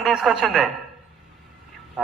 ప్రభుత్వం తీసుకొచ్చింది.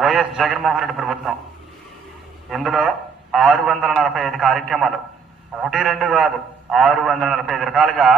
వైఎస్ జగన్మోహన్ రెడ్డి ప్రభుత్వం. ఇందులో ఆరు వందల నలభై ఐదు కార్యక్రమాలు. ఒకటి రెండు కాదు ఆరు వందల నలభై ఐదు రకాలుగా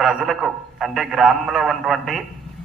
ప్రజలకు అంటే గ్రామంలో ఉన్నటువంటి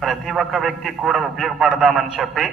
ప్రతి ఒక్క వ్యక్తికి కూడా ఉపయోగపడదామని చెప్పి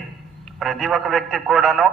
ప్రతి ఒక్క వ్యక్తికి కూడాను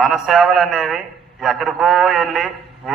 మన సేవలు అనేవి ఎక్కడికో వెళ్ళి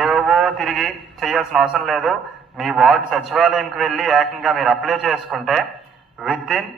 ఏవో తిరిగి చేయాల్సిన అవసరం లేదు. మీ వార్డు సచివాలయంకి వెళ్ళి ఏకంగా మీరు అప్లై చేసుకుంటే విత్ ఇన్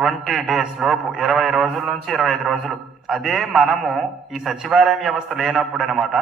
ట్వంటీ డేస్ లోపు ఇరవై రోజుల నుంచి ఇరవై ఐదు రోజులు. అదే మనము ఈ సచివాలయం వ్యవస్థ లేనప్పుడు అనమాట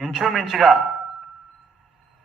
ఇంచుమించుగా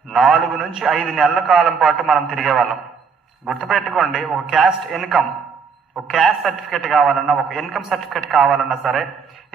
నాలుగు నుంచి ఐదు నెలల కాలం పాటు మనం తిరిగే వాళ్ళం గుర్తుపెట్టుకోండి ఒక క్యాస్ట్ ఇన్కమ్ ఒక క్యాస్ట్ సర్టిఫికేట్ కావాలన్నా ఒక ఇన్కమ్ సర్టిఫికేట్ కావాలన్నా సరే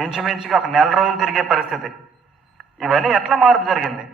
ఇంచుమించుగా ఒక నెల రోజులు తిరిగే పరిస్థితి. ఇవన్నీ ఎట్లా మార్పు జరిగింది?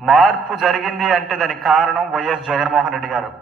మార్పు జరిగింది అంటే దానికి కారణం వైఎస్ జగన్మోహన్ రెడ్డి గారు.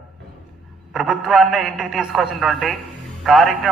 ప్రభుత్వాన్ని ఇంటికి తీసుకొచ్చినటువంటి కార్యక్రమం